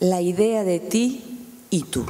la idea de ti y tú.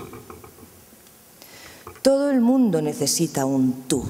Todo el mundo necesita un tú.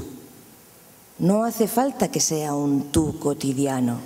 No hace falta que sea un tú cotidiano.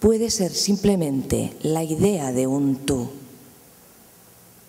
Puede ser simplemente la idea de un tú.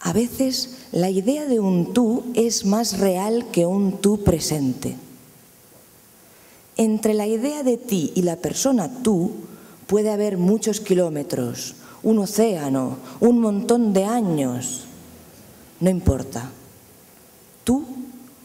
A veces la idea de un tú es más real que un tú presente. Entre la idea de ti y la persona tú puede haber muchos kilómetros, un océano, un montón de años. No importa. Tú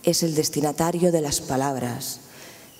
es el destinatario de las palabras.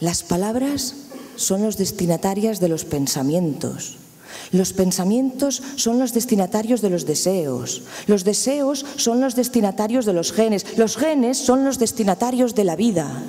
Las palabras son los destinatarias de los pensamientos. Los pensamientos son los destinatarios de los deseos. Los deseos son los destinatarios de los genes. Los genes son los destinatarios de la vida.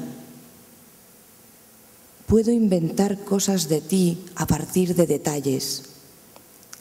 Puedo inventar cosas de ti a partir de detalles.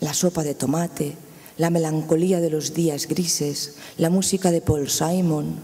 La sopa de tomate, la melancolía de los días grises, la música de Paul Simon.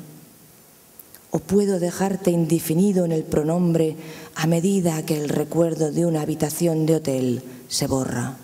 O puedo dejarte indefinido en el pronombre a medida que el recuerdo de una habitación de hotel se borra.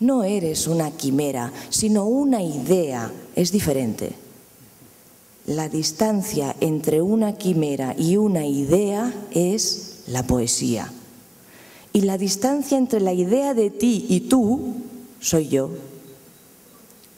No eres una quimera, sino una idea. Es diferente. La distancia entre una quimera y una idea es la poesía. Y la distancia entre la idea de ti y tú soy yo.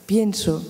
Pienso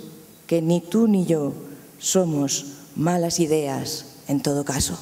que ni tú ni yo somos malas ideas en todo caso.